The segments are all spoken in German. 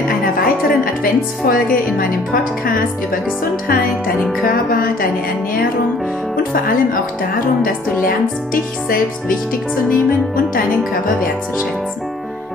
mit einer weiteren Adventsfolge in meinem Podcast über Gesundheit, deinen Körper, deine Ernährung und vor allem auch darum, dass du lernst, dich selbst wichtig zu nehmen und deinen Körper wertzuschätzen.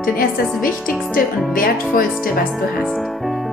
Denn er ist das Wichtigste und Wertvollste, was du hast.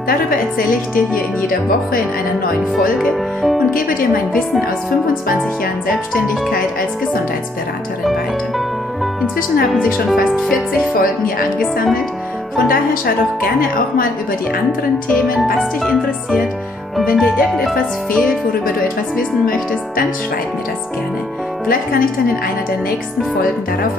Darüber erzähle ich dir hier in jeder Woche in einer neuen Folge und gebe dir mein Wissen aus 25 Jahren Selbstständigkeit als Gesundheitsberaterin weiter. Inzwischen haben sich schon fast 40 Folgen hier angesammelt von daher schau doch gerne auch mal über die anderen Themen, was dich interessiert. Und wenn dir irgendetwas fehlt, worüber du etwas wissen möchtest, dann schreib mir das gerne. Vielleicht kann ich dann in einer der nächsten Folgen darauf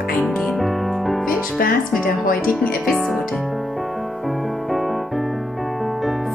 eingehen. Viel Spaß mit der heutigen Episode.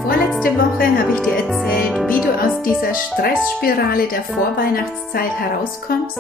Vorletzte Woche habe ich dir erzählt, wie du aus dieser Stressspirale der Vorweihnachtszeit herauskommst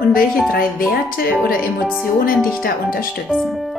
und welche drei Werte oder Emotionen dich da unterstützen.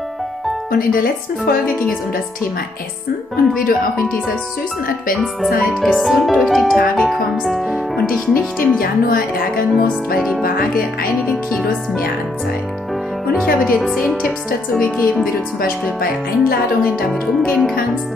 Und in der letzten Folge ging es um das Thema Essen und wie du auch in dieser süßen Adventszeit gesund durch die Tage kommst und dich nicht im Januar ärgern musst, weil die Waage einige Kilos mehr anzeigt. Und ich habe dir zehn Tipps dazu gegeben, wie du zum Beispiel bei Einladungen damit umgehen kannst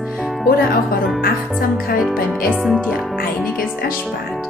oder auch warum Achtsamkeit beim Essen dir einiges erspart.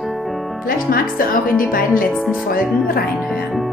Vielleicht magst du auch in die beiden letzten Folgen reinhören.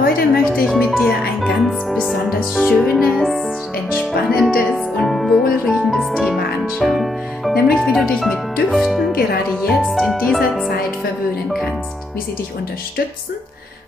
Heute möchte ich mit dir ein ganz besonders schönes, entspannendes und wohlriechendes Thema anschauen, nämlich wie du dich mit Düften gerade jetzt in dieser Zeit verwöhnen kannst, wie sie dich unterstützen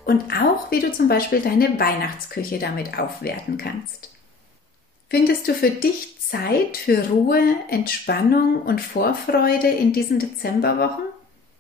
und auch wie du zum Beispiel deine Weihnachtsküche damit aufwerten kannst. Findest du für dich Zeit für Ruhe, Entspannung und Vorfreude in diesen Dezemberwochen?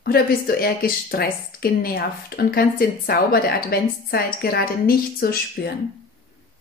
Oder bist du eher gestresst, genervt und kannst den Zauber der Adventszeit gerade nicht so spüren?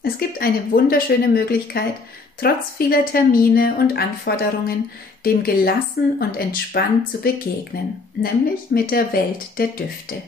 Es gibt eine wunderschöne Möglichkeit, trotz vieler Termine und Anforderungen, dem gelassen und entspannt zu begegnen, nämlich mit der Welt der Düfte.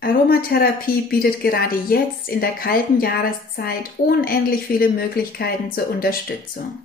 Aromatherapie bietet gerade jetzt in der kalten Jahreszeit unendlich viele Möglichkeiten zur Unterstützung,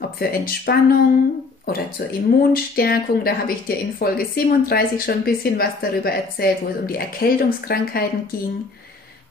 ob für Entspannung, oder zur Immunstärkung. Da habe ich dir in Folge 37 schon ein bisschen was darüber erzählt, wo es um die Erkältungskrankheiten ging.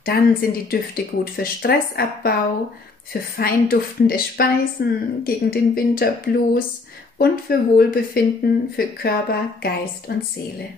Dann sind die Düfte gut für Stressabbau, für fein duftende Speisen, gegen den Winterblues und für Wohlbefinden für Körper, Geist und Seele.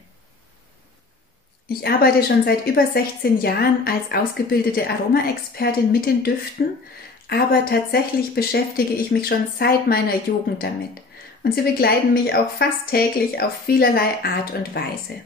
Ich arbeite schon seit über 16 Jahren als ausgebildete Aromaexpertin mit den Düften, aber tatsächlich beschäftige ich mich schon seit meiner Jugend damit und sie begleiten mich auch fast täglich auf vielerlei Art und Weise.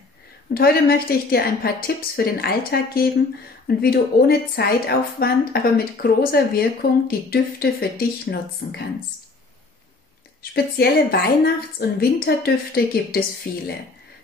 Und heute möchte ich dir ein paar Tipps für den Alltag geben und wie du ohne Zeitaufwand, aber mit großer Wirkung die Düfte für dich nutzen kannst. Spezielle Weihnachts- und Winterdüfte gibt es viele,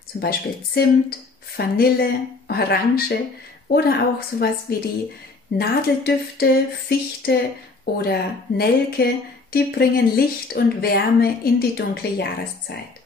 zum Beispiel Zimt, Vanille, Orange oder auch sowas wie die Nadeldüfte, Fichte oder Nelke, die bringen Licht und Wärme in die dunkle Jahreszeit.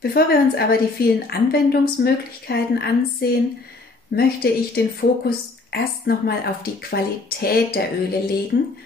Bevor wir uns aber die vielen Anwendungsmöglichkeiten ansehen, möchte ich den Fokus erst nochmal auf die Qualität der Öle legen,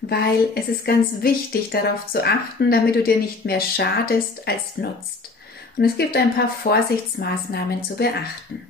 weil es ist ganz wichtig darauf zu achten, damit du dir nicht mehr schadest als nutzt. Und es gibt ein paar Vorsichtsmaßnahmen zu beachten.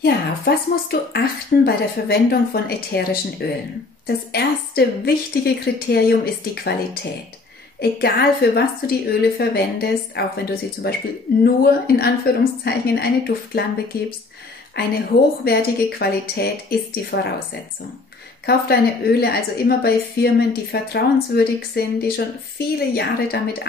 Ja, auf was musst du achten bei der Verwendung von ätherischen Ölen? Das erste wichtige Kriterium ist die Qualität. Egal für was du die Öle verwendest, auch wenn du sie zum Beispiel nur in Anführungszeichen in eine Duftlampe gibst, eine hochwertige Qualität ist die Voraussetzung. Kauf deine Öle also immer bei Firmen, die vertrauenswürdig sind, die schon viele Jahre damit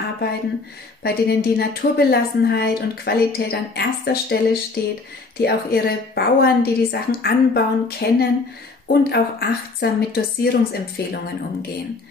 arbeiten, bei denen die Naturbelassenheit und Qualität an erster Stelle steht, die auch ihre Bauern, die die Sachen anbauen, kennen und auch achtsam mit Dosierungsempfehlungen umgehen.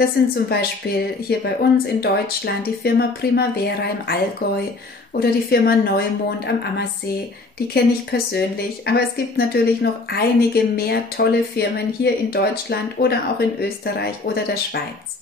Das sind zum Beispiel hier bei uns in Deutschland die Firma Primavera im Allgäu oder die Firma Neumond am Ammersee. Die kenne ich persönlich, aber es gibt natürlich noch einige mehr tolle Firmen hier in Deutschland oder auch in Österreich oder der Schweiz.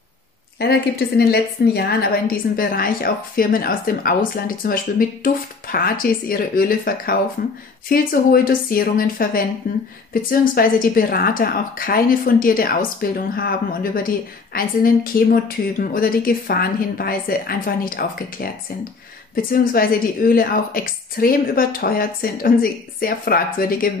Leider gibt es in den letzten Jahren aber in diesem Bereich auch Firmen aus dem Ausland, die zum Beispiel mit Duftpartys ihre Öle verkaufen, viel zu hohe Dosierungen verwenden, beziehungsweise die Berater auch keine fundierte Ausbildung haben und über die einzelnen Chemotypen oder die Gefahrenhinweise einfach nicht aufgeklärt sind, beziehungsweise die Öle auch extrem überteuert sind und sie sehr fragwürdige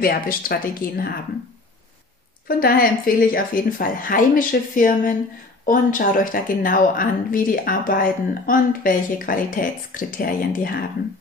Werbestrategien haben. Von daher empfehle ich auf jeden Fall heimische Firmen und schaut euch da genau an, wie die arbeiten und welche Qualitätskriterien die haben.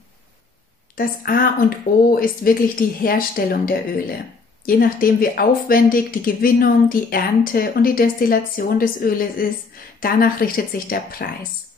Das A und O ist wirklich die Herstellung der Öle. Je nachdem, wie aufwendig die Gewinnung, die Ernte und die Destillation des Öles ist, danach richtet sich der Preis.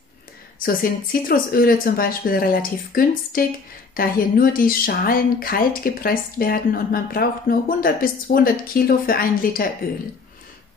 So sind Zitrusöle zum Beispiel relativ günstig, da hier nur die Schalen kalt gepresst werden und man braucht nur 100 bis 200 Kilo für einen Liter Öl.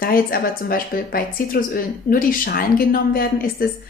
Da jetzt aber zum Beispiel bei Zitrusölen nur die Schalen genommen werden, ist es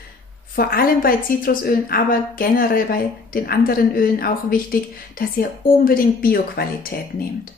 vor allem bei Zitrusölen, aber generell bei den anderen Ölen auch wichtig, dass ihr unbedingt Bioqualität nehmt.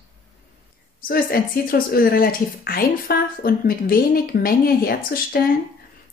So ist ein Zitrusöl relativ einfach und mit wenig Menge herzustellen.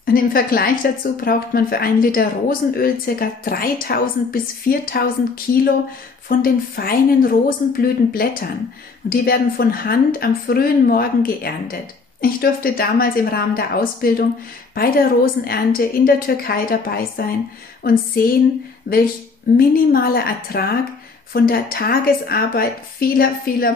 Und im Vergleich dazu braucht man für einen Liter Rosenöl ca. 3000 bis 4000 Kilo von den feinen Rosenblütenblättern. Und die werden von Hand am frühen Morgen geerntet. Ich durfte damals im Rahmen der Ausbildung bei der Rosenernte in der Türkei dabei sein und sehen, welch minimaler Ertrag von der Tagesarbeit vieler, vieler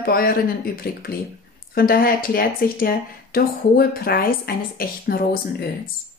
Bäuerinnen übrig blieb. Von daher erklärt sich der doch hohe Preis eines echten Rosenöls.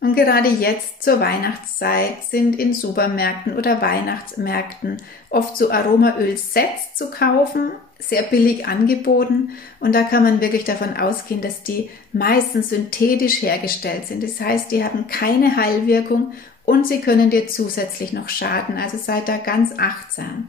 Und gerade jetzt zur Weihnachtszeit sind in Supermärkten oder Weihnachtsmärkten oft so Aromaöl-Sets zu kaufen, sehr billig angeboten und da kann man wirklich davon ausgehen, dass die meistens synthetisch hergestellt sind. Das heißt, die haben keine Heilwirkung und sie können dir zusätzlich noch schaden. Also seid da ganz achtsam.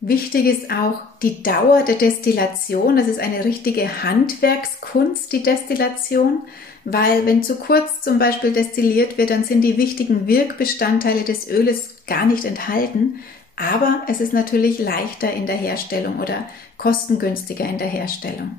Wichtig ist auch die Dauer der Destillation. Das ist eine richtige Handwerkskunst, die Destillation, weil wenn zu kurz zum Beispiel destilliert wird, dann sind die wichtigen Wirkbestandteile des Öles gar nicht enthalten. Aber es ist natürlich leichter in der Herstellung oder kostengünstiger in der Herstellung.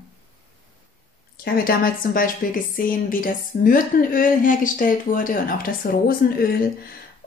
Ich habe damals zum Beispiel gesehen, wie das Myrtenöl hergestellt wurde und auch das Rosenöl.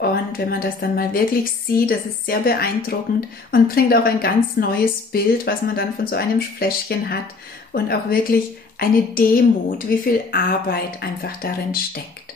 Und wenn man das dann mal wirklich sieht, das ist sehr beeindruckend und bringt auch ein ganz neues Bild, was man dann von so einem Fläschchen hat und auch wirklich eine Demut, wie viel Arbeit einfach darin steckt.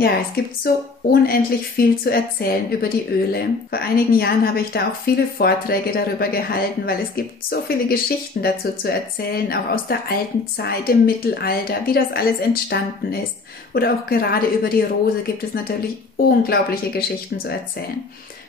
Ja, es gibt so unendlich viel zu erzählen über die Öle. Vor einigen Jahren habe ich da auch viele Vorträge darüber gehalten, weil es gibt so viele Geschichten dazu zu erzählen, auch aus der alten Zeit, im Mittelalter, wie das alles entstanden ist. Oder auch gerade über die Rose gibt es natürlich unglaubliche Geschichten zu erzählen.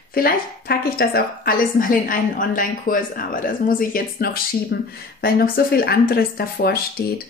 Vielleicht packe ich das auch alles mal in einen Online-Kurs, aber das muss ich jetzt noch schieben, weil noch so viel anderes davor steht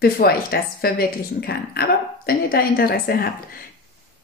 bevor ich das verwirklichen kann. Aber wenn ihr da Interesse habt,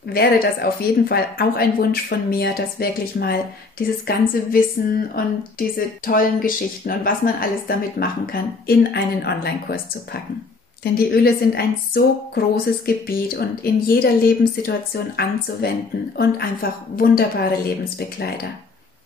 wäre das auf jeden Fall auch ein Wunsch von mir, dass wirklich mal dieses ganze Wissen und diese tollen Geschichten und was man alles damit machen kann, in einen Online-Kurs zu packen. Denn die Öle sind ein so großes Gebiet und in jeder Lebenssituation anzuwenden und einfach wunderbare Lebensbegleiter.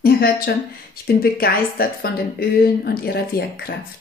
Ihr hört schon, ich bin begeistert von den Ölen und ihrer Wirkkraft.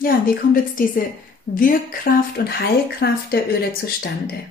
Ja, wie kommt jetzt diese Wirkkraft und Heilkraft der Öle zustande?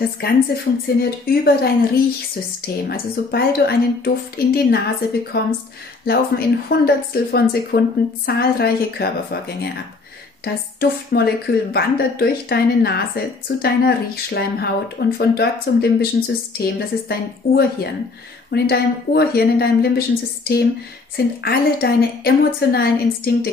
Das Ganze funktioniert über dein Riechsystem. Also sobald du einen Duft in die Nase bekommst, laufen in Hundertstel von Sekunden zahlreiche Körpervorgänge ab. Das Duftmolekül wandert durch deine Nase zu deiner Riechschleimhaut und von dort zum limbischen System. Das ist dein Urhirn. Und in deinem Urhirn, in deinem limbischen System sind alle deine emotionalen Instinkte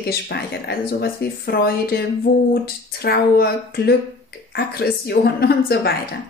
gespeichert. Also sowas wie Freude, Wut, Trauer, Glück, Aggression und so weiter.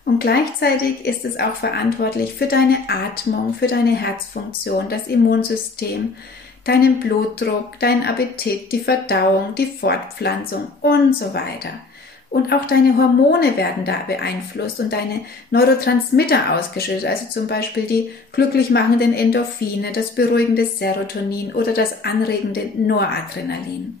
Und gleichzeitig ist es auch verantwortlich für deine Atmung, für deine Herzfunktion, das Immunsystem, deinen Blutdruck, deinen Appetit, die Verdauung, die Fortpflanzung und so weiter. Und auch deine Hormone werden da beeinflusst und deine Neurotransmitter ausgeschüttet, also zum Beispiel die glücklich machenden Endorphine, das beruhigende Serotonin oder das anregende Noradrenalin.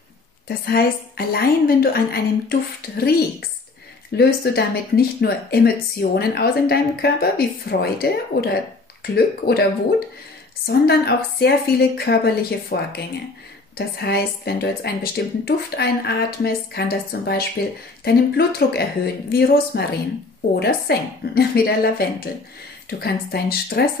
Das heißt, allein wenn du an einem Duft riechst, löst du damit nicht nur Emotionen aus in deinem Körper wie Freude oder Glück oder Wut, sondern auch sehr viele körperliche Vorgänge. Das heißt, wenn du jetzt einen bestimmten Duft einatmest, kann das zum Beispiel deinen Blutdruck erhöhen, wie Rosmarin, oder senken, wie der Lavendel. Du kannst deinen Stress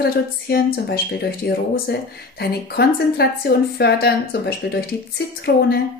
reduzieren, zum Beispiel durch die Rose, deine Konzentration fördern, zum Beispiel durch die Zitrone.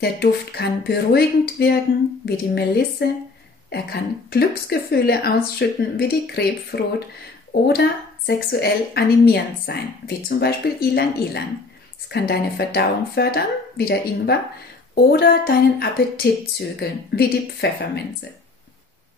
Der Duft kann beruhigend wirken, wie die Melisse. Er kann Glücksgefühle ausschütten, wie die Grapefruit. Oder sexuell animierend sein, wie zum Beispiel Ilang Ilang. Es kann deine Verdauung fördern, wie der Ingwer. Oder deinen Appetit zügeln, wie die Pfefferminze.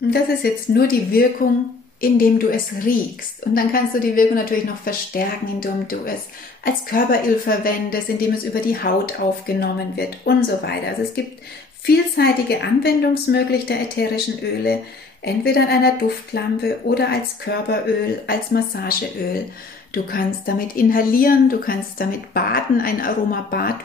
Und das ist jetzt nur die Wirkung indem du es riechst. Und dann kannst du die Wirkung natürlich noch verstärken, indem du es als Körperöl verwendest, indem es über die Haut aufgenommen wird und so weiter. Also es gibt vielseitige Anwendungsmöglichkeiten der ätherischen Öle, entweder in einer Duftlampe oder als Körperöl, als Massageöl. Du kannst damit inhalieren, du kannst damit baden, ein Aromabad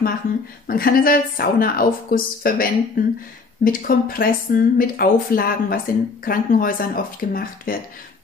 machen. Man kann es als Saunaaufguss verwenden, mit Kompressen, mit Auflagen, was in Krankenhäusern oft gemacht wird.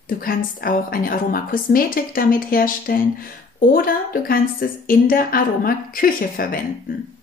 Du kannst auch eine Aromakosmetik damit herstellen oder du kannst es in der Aromaküche verwenden.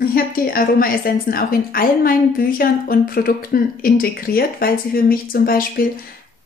Ich habe die Aromaessenzen auch in all meinen Büchern und Produkten integriert, weil sie für mich zum Beispiel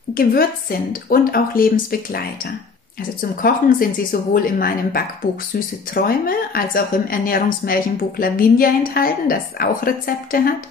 Gewürz sind und auch Lebensbegleiter. Also zum Kochen sind sie sowohl in meinem Backbuch Süße Träume als auch im Ernährungsmärchenbuch Lavinia enthalten, das auch Rezepte hat.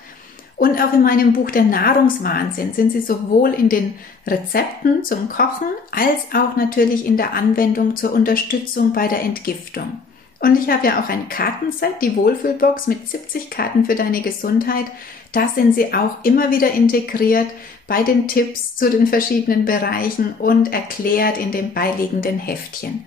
Und auch in meinem Buch Der Nahrungswahnsinn sind sie sowohl in den Rezepten zum Kochen als auch natürlich in der Anwendung zur Unterstützung bei der Entgiftung. Und ich habe ja auch ein Kartenset, die Wohlfühlbox mit 70 Karten für deine Gesundheit. Da sind sie auch immer wieder integriert bei den Tipps zu den verschiedenen Bereichen und erklärt in dem beiliegenden Heftchen.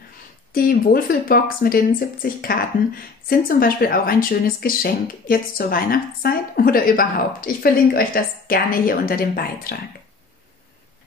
Die Wohlfühlbox mit den 70 Karten sind zum Beispiel auch ein schönes Geschenk jetzt zur Weihnachtszeit oder überhaupt. Ich verlinke euch das gerne hier unter dem Beitrag.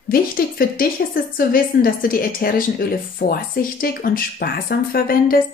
Wichtig für dich ist es zu wissen, dass du die ätherischen Öle vorsichtig und sparsam verwendest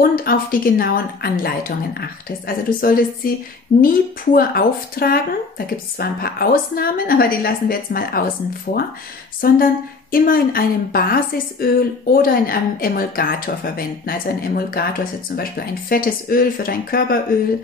und auf die genauen Anleitungen achtest. Also du solltest sie nie pur auftragen, da gibt es zwar ein paar Ausnahmen, aber die lassen wir jetzt mal außen vor, sondern immer in einem Basisöl oder in einem Emulgator verwenden. Also ein Emulgator ist jetzt zum Beispiel ein fettes Öl für dein Körperöl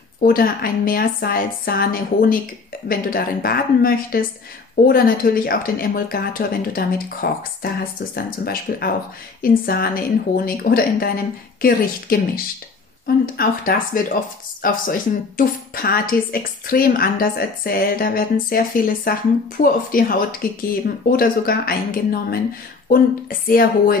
oder ein Meersalz, Sahne, Honig, wenn du darin baden möchtest. Oder natürlich auch den Emulgator, wenn du damit kochst. Da hast du es dann zum Beispiel auch in Sahne, in Honig oder in deinem Gericht gemischt. Und auch das wird oft auf solchen Duftpartys extrem anders erzählt. Da werden sehr viele Sachen pur auf die Haut gegeben oder sogar eingenommen und sehr hohe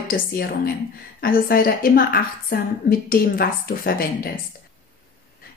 Dosierungen. Also sei da immer achtsam mit dem, was du verwendest.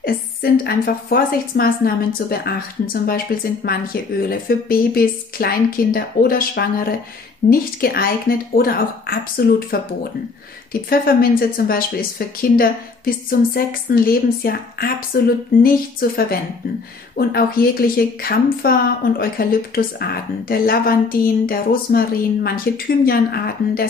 Es sind einfach Vorsichtsmaßnahmen zu beachten. Zum Beispiel sind manche Öle für Babys, Kleinkinder oder Schwangere nicht geeignet oder auch absolut verboten. Die Pfefferminze zum Beispiel ist für Kinder bis zum sechsten Lebensjahr absolut nicht zu verwenden und auch jegliche Kampfer- und Eukalyptusarten, der Lavandin, der Rosmarin, manche Thymianarten, der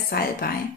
Salbei.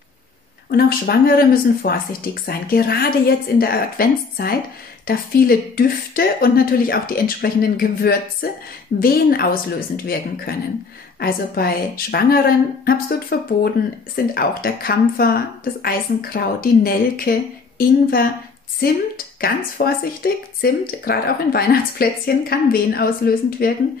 Und auch Schwangere müssen vorsichtig sein. Gerade jetzt in der Adventszeit da viele Düfte und natürlich auch die entsprechenden Gewürze wehenauslösend wirken können. Also bei Schwangeren absolut verboten sind auch der Kampfer, das Eisenkraut, die Nelke, Ingwer, Zimt, ganz vorsichtig, Zimt, gerade auch in Weihnachtsplätzchen, kann wehenauslösend wirken,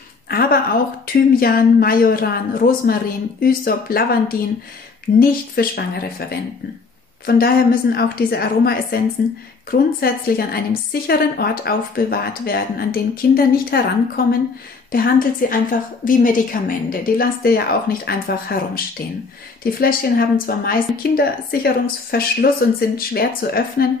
aber auch Thymian, Majoran, Rosmarin, Ysop, Lavandin nicht für Schwangere verwenden. Von daher müssen auch diese Aromaessenzen grundsätzlich an einem sicheren Ort aufbewahrt werden, an den Kinder nicht herankommen. Behandelt sie einfach wie Medikamente. Die lasst ihr ja auch nicht einfach herumstehen. Die Fläschchen haben zwar meist einen Kindersicherungsverschluss und sind schwer zu öffnen,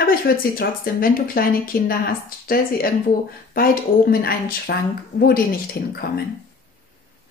aber ich würde sie trotzdem, wenn du kleine Kinder hast, stell sie irgendwo weit oben in einen Schrank, wo die nicht hinkommen.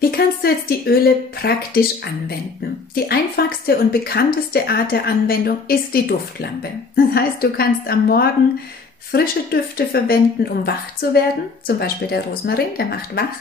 Wie kannst du jetzt die Öle praktisch anwenden? Die einfachste und bekannteste Art der Anwendung ist die Duftlampe. Das heißt, du kannst am Morgen frische Düfte verwenden, um wach zu werden, zum Beispiel der Rosmarin, der macht wach,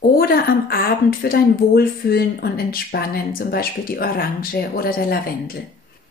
oder am Abend für dein Wohlfühlen und Entspannen, zum Beispiel die Orange oder der Lavendel.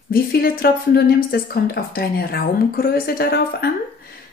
Wie viele Tropfen du nimmst, das kommt auf deine Raumgröße darauf an.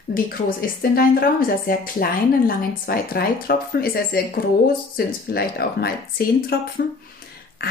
Wie groß ist denn dein Raum? Ist er sehr klein, dann langen zwei, drei Tropfen? Ist er sehr groß? Sind es vielleicht auch mal zehn Tropfen?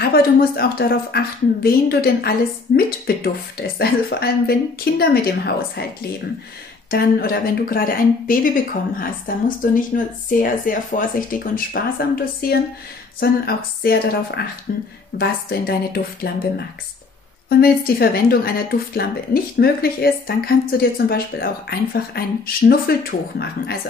Aber du musst auch darauf achten, wen du denn alles mitbeduftest. Also vor allem, wenn Kinder mit im Haushalt leben. Dann oder wenn du gerade ein Baby bekommen hast, da musst du nicht nur sehr, sehr vorsichtig und sparsam dosieren, sondern auch sehr darauf achten, was du in deine Duftlampe machst. Und wenn jetzt die Verwendung einer Duftlampe nicht möglich ist, dann kannst du dir zum Beispiel auch einfach ein Schnuffeltuch machen. Also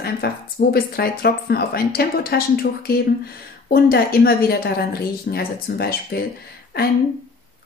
einfach zwei bis drei Tropfen auf ein Tempotaschentuch geben und da immer wieder daran riechen. Also zum Beispiel ein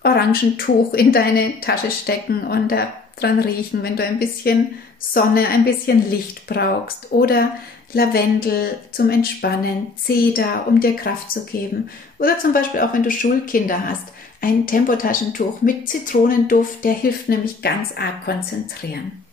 Orangentuch in deine Tasche stecken und da dran riechen, wenn du ein bisschen Sonne, ein bisschen Licht brauchst oder Lavendel zum Entspannen, Zeder, um dir Kraft zu geben oder zum Beispiel auch wenn du Schulkinder hast, ein Tempotaschentuch mit Zitronenduft, der hilft nämlich ganz arg konzentrieren.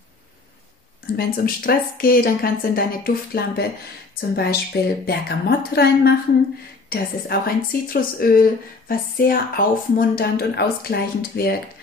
Und wenn es um Stress geht, dann kannst du in deine Duftlampe zum Beispiel Bergamott reinmachen. Das ist auch ein Zitrusöl, was sehr aufmunternd und ausgleichend wirkt.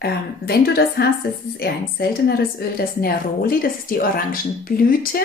Ähm, wenn du das hast, das ist eher ein selteneres Öl, das Neroli, das ist die Orangenblüte.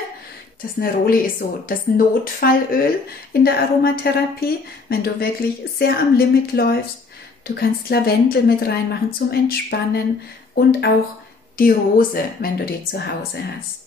Das Neroli ist so das Notfallöl in der Aromatherapie, wenn du wirklich sehr am Limit läufst Du kannst Lavendel mit reinmachen zum Entspannen und auch die Rose, wenn du die zu Hause hast.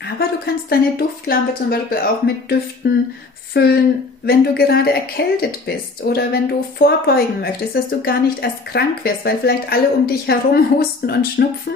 Aber du kannst deine Duftlampe zum Beispiel auch mit Düften füllen, wenn du gerade erkältet bist oder wenn du vorbeugen möchtest, dass du gar nicht erst krank wirst, weil vielleicht alle um dich herum husten und schnupfen,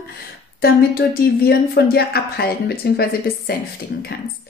damit du die Viren von dir abhalten bzw. besänftigen kannst.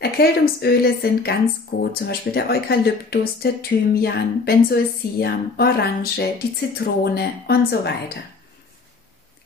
Erkältungsöle sind ganz gut, zum Beispiel der Eukalyptus, der Thymian, Benzoesiam, Orange, die Zitrone und so weiter.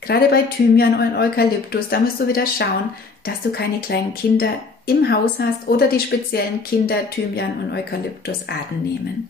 Gerade bei Thymian und Eukalyptus, da musst du wieder schauen, dass du keine kleinen Kinder im Haus hast oder die speziellen Kinder Thymian und Eukalyptusarten nehmen.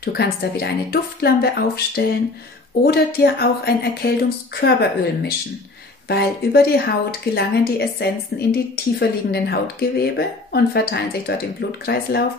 Du kannst da wieder eine Duftlampe aufstellen oder dir auch ein Erkältungskörperöl mischen weil über die Haut gelangen die Essenzen in die tiefer liegenden Hautgewebe und verteilen sich dort im Blutkreislauf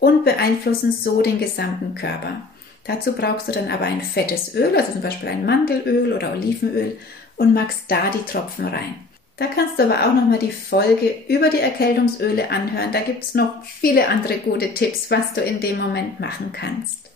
und beeinflussen so den gesamten Körper. Dazu brauchst du dann aber ein fettes Öl, also zum Beispiel ein Mandelöl oder Olivenöl und magst da die Tropfen rein. Da kannst du aber auch nochmal die Folge über die Erkältungsöle anhören. Da gibt es noch viele andere gute Tipps, was du in dem Moment machen kannst.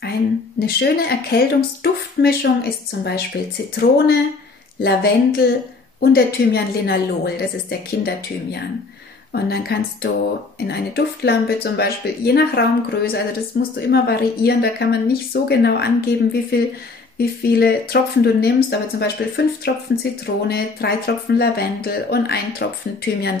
Eine schöne Erkältungsduftmischung ist zum Beispiel Zitrone, Lavendel und der Thymian Linalol, das ist der Kinderthymian. Und dann kannst du in eine Duftlampe zum Beispiel, je nach Raumgröße, also das musst du immer variieren, da kann man nicht so genau angeben, wie viel wie viele Tropfen du nimmst, aber zum Beispiel fünf Tropfen Zitrone, drei Tropfen Lavendel und ein Tropfen Thymian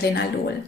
Linalol.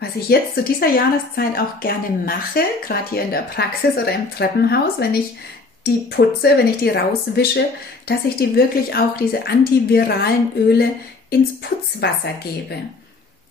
Was ich jetzt zu dieser Jahreszeit auch gerne mache, gerade hier in der Praxis oder im Treppenhaus, wenn ich die putze, wenn ich die rauswische, dass ich die wirklich auch diese antiviralen Öle ins Putzwasser gebe.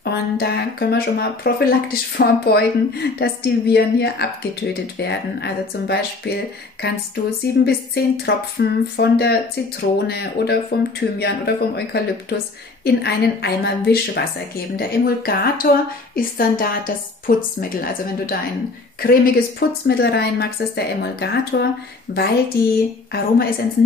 Und da können wir schon mal prophylaktisch vorbeugen, dass die Viren hier abgetötet werden. Also zum Beispiel kannst du sieben bis zehn Tropfen von der Zitrone oder vom Thymian oder vom Eukalyptus in einen Eimer Wischwasser geben. Der Emulgator ist dann da das Putzmittel. Also wenn du da ein cremiges Putzmittel reinmachst, ist der Emulgator, weil die Aromaessenzen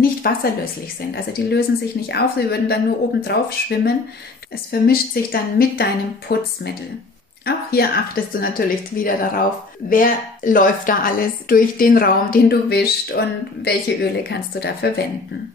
nicht wasserlöslich sind. Also die lösen sich nicht auf, sie würden dann nur oben drauf schwimmen. Es vermischt sich dann mit deinem Putzmittel. Auch hier achtest du natürlich wieder darauf, wer läuft da alles durch den Raum, den du wischst und welche Öle kannst du da verwenden.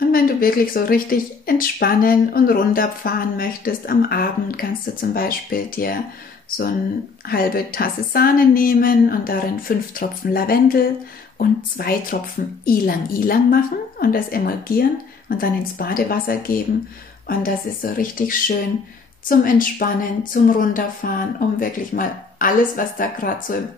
Und wenn du wirklich so richtig entspannen und runterfahren möchtest am Abend, kannst du zum Beispiel dir so eine halbe Tasse Sahne nehmen und darin fünf Tropfen Lavendel und zwei Tropfen Ilang Ilang machen und das emulgieren und dann ins Badewasser geben und das ist so richtig schön zum Entspannen, zum Runterfahren, um wirklich mal alles, was da gerade so im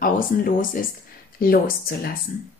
Außen los ist, loszulassen.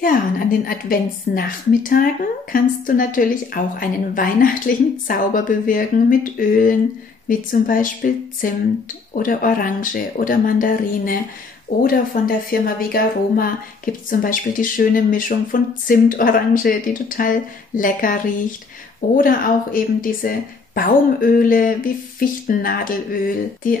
Ja, und an den Adventsnachmittagen kannst du natürlich auch einen weihnachtlichen Zauber bewirken mit Ölen, wie zum Beispiel Zimt oder Orange oder Mandarine. Oder von der Firma Vegaroma gibt es zum Beispiel die schöne Mischung von Zimt-Orange, die total lecker riecht oder auch eben diese Baumöle wie Fichtennadelöl, die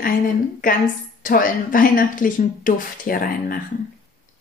einen ganz tollen weihnachtlichen Duft hier reinmachen.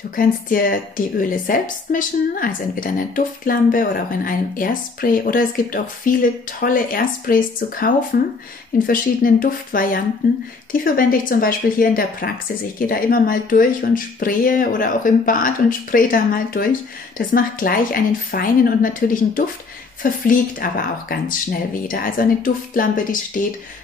Du kannst dir die Öle selbst mischen, also entweder in einer Duftlampe oder auch in einem Airspray. Oder es gibt auch viele tolle Airsprays zu kaufen in verschiedenen Duftvarianten. Die verwende ich zum Beispiel hier in der Praxis. Ich gehe da immer mal durch und spraye oder auch im Bad und spraye da mal durch. Das macht gleich einen feinen und natürlichen Duft, verfliegt aber auch ganz schnell wieder. Also eine Duftlampe, die steht,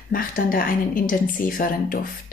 macht dann da einen intensiveren Duft.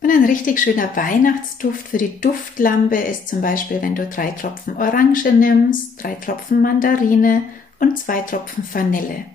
Und ein richtig schöner Weihnachtsduft für die Duftlampe ist zum Beispiel, wenn du drei Tropfen Orange nimmst, drei Tropfen Mandarine und zwei Tropfen Vanille.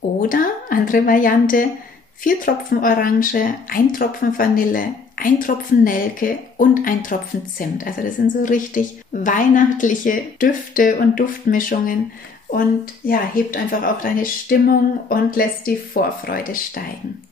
Oder andere Variante, vier Tropfen Orange, ein Tropfen Vanille, ein Tropfen Nelke und ein Tropfen Zimt. Also das sind so richtig weihnachtliche Düfte und Duftmischungen und ja, hebt einfach auch deine Stimmung und lässt die Vorfreude steigen.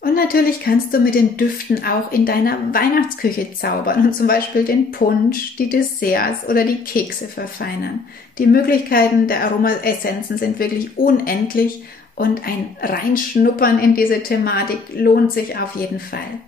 Und natürlich kannst du mit den Düften auch in deiner Weihnachtsküche zaubern und zum Beispiel den Punsch, die Desserts oder die Kekse verfeinern. Die Möglichkeiten der Aromaessenzen sind wirklich unendlich und ein Reinschnuppern in diese Thematik lohnt sich auf jeden Fall.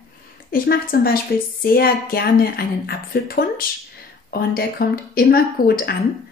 Ich mache zum Beispiel sehr gerne einen Apfelpunsch und der kommt immer gut an.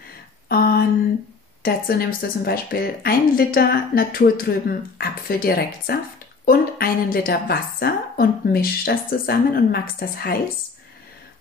Und dazu nimmst du zum Beispiel ein Liter naturtrüben Apfeldirektsaft und einen Liter Wasser und mischst das zusammen und machst das heiß.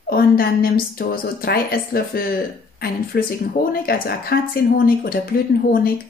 Und dann nimmst du so drei Esslöffel einen flüssigen Honig, also Akazienhonig oder Blütenhonig,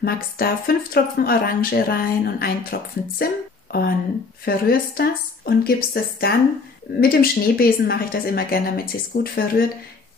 machst da fünf Tropfen Orange rein und ein Tropfen Zimt und verrührst das und gibst es dann mit dem Schneebesen mache ich das immer gerne, damit es gut verrührt,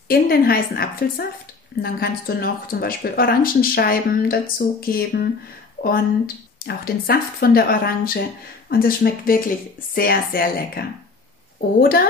in den heißen Apfelsaft. Und dann kannst du noch zum Beispiel Orangenscheiben dazugeben und auch den Saft von der Orange und es schmeckt wirklich sehr, sehr lecker. Oder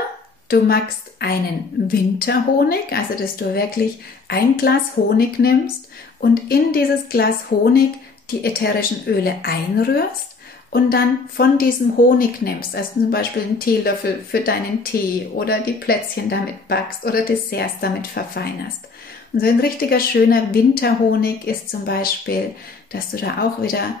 du machst einen Winterhonig, also dass du wirklich ein Glas Honig nimmst und in dieses Glas Honig die ätherischen Öle einrührst und dann von diesem Honig nimmst, also zum Beispiel einen Teelöffel für deinen Tee oder die Plätzchen damit backst oder Desserts damit verfeinerst. Und so ein richtiger schöner Winterhonig ist zum Beispiel, dass du da auch wieder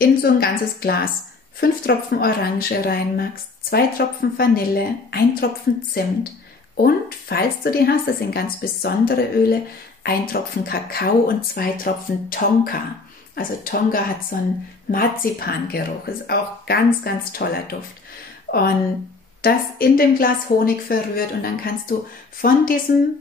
in so ein ganzes Glas fünf Tropfen Orange reinmachst, zwei Tropfen Vanille, ein Tropfen Zimt und, falls du die hast, das sind ganz besondere Öle, ein Tropfen Kakao und zwei Tropfen Tonka. Also Tonka hat so einen Marzipangeruch, ist auch ganz, ganz toller Duft. Und das in dem Glas Honig verrührt und dann kannst du von diesem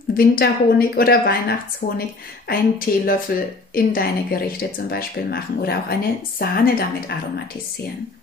Winterhonig oder Weihnachtshonig einen Teelöffel in deine Gerichte zum Beispiel machen oder auch eine Sahne damit aromatisieren.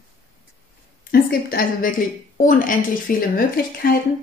Es gibt also wirklich unendlich viele Möglichkeiten.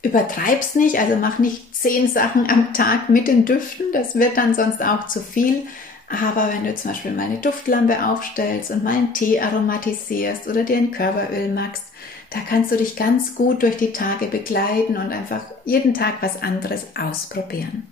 Übertreib's nicht, also mach nicht zehn Sachen am Tag mit den Düften, das wird dann sonst auch zu viel. Aber wenn du zum Beispiel mal eine Duftlampe aufstellst und mal einen Tee aromatisierst oder dir ein Körperöl machst, da kannst du dich ganz gut durch die Tage begleiten und einfach jeden Tag was anderes ausprobieren.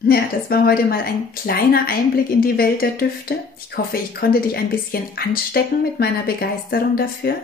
Ja, das war heute mal ein kleiner Einblick in die Welt der Düfte. Ich hoffe, ich konnte dich ein bisschen anstecken mit meiner Begeisterung dafür.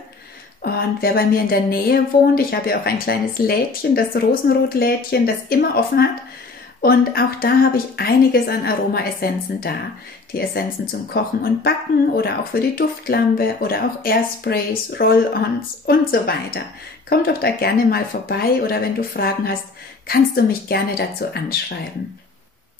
Und wer bei mir in der Nähe wohnt, ich habe ja auch ein kleines Lädchen, das Rosenrotlädchen, das immer offen hat, und auch da habe ich einiges an Aromaessenzen da. Die Essenzen zum Kochen und Backen oder auch für die Duftlampe oder auch Airsprays, Roll-ons und so weiter. Komm doch da gerne mal vorbei oder wenn du Fragen hast, kannst du mich gerne dazu anschreiben.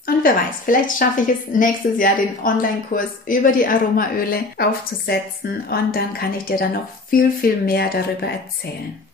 Und wer weiß, vielleicht schaffe ich es nächstes Jahr den Online-Kurs über die Aromaöle aufzusetzen und dann kann ich dir dann noch viel, viel mehr darüber erzählen.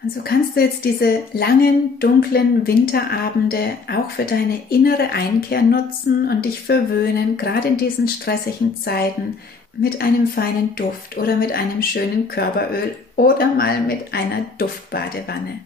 Und so kannst du jetzt diese langen, dunklen Winterabende auch für deine innere Einkehr nutzen und dich verwöhnen, gerade in diesen stressigen Zeiten, mit einem feinen Duft oder mit einem schönen Körperöl oder mal mit einer Duftbadewanne.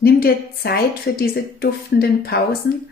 Nimm dir Zeit für diese duftenden Pausen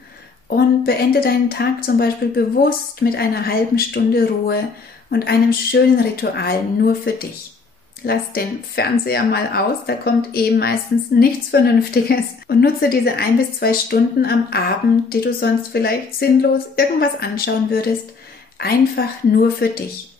und beende deinen Tag zum Beispiel bewusst mit einer halben Stunde Ruhe und einem schönen Ritual nur für dich lass den Fernseher mal aus, da kommt eben meistens nichts Vernünftiges und nutze diese ein bis zwei Stunden am Abend, die du sonst vielleicht sinnlos irgendwas anschauen würdest, einfach nur für dich.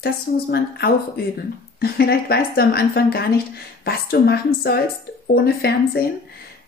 Das muss man auch üben. Vielleicht weißt du am Anfang gar nicht, was du machen sollst ohne Fernsehen,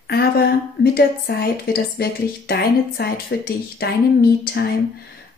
aber mit der Zeit wird das wirklich deine Zeit für dich, deine Me-Time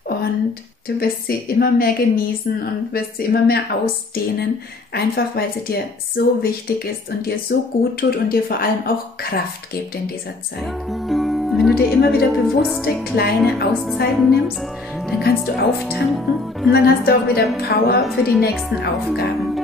und Du wirst sie immer mehr genießen und wirst sie immer mehr ausdehnen, einfach weil sie dir so wichtig ist und dir so gut tut und dir vor allem auch Kraft gibt in dieser Zeit. Und wenn du dir immer wieder bewusste kleine Auszeiten nimmst, dann kannst du auftanken und dann hast du auch wieder Power für die nächsten Aufgaben.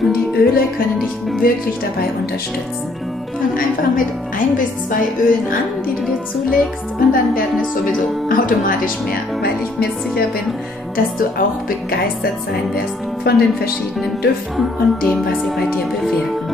Und die Öle können dich wirklich dabei unterstützen. Fang einfach mit ein bis zwei Ölen an, die du dir zulegst und dann werden es sowieso automatisch mehr, weil ich mir sicher bin, dass du auch begeistert sein wirst von den verschiedenen Düften und dem, was sie bei dir bewirken.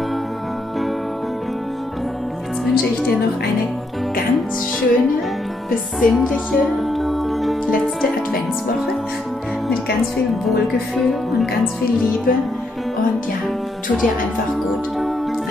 Jetzt wünsche ich dir noch eine ganz schöne, besinnliche letzte Adventswoche mit ganz viel Wohlgefühl und ganz viel Liebe und ja, tu dir einfach gut.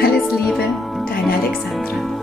Alles Liebe, deine Alexandra.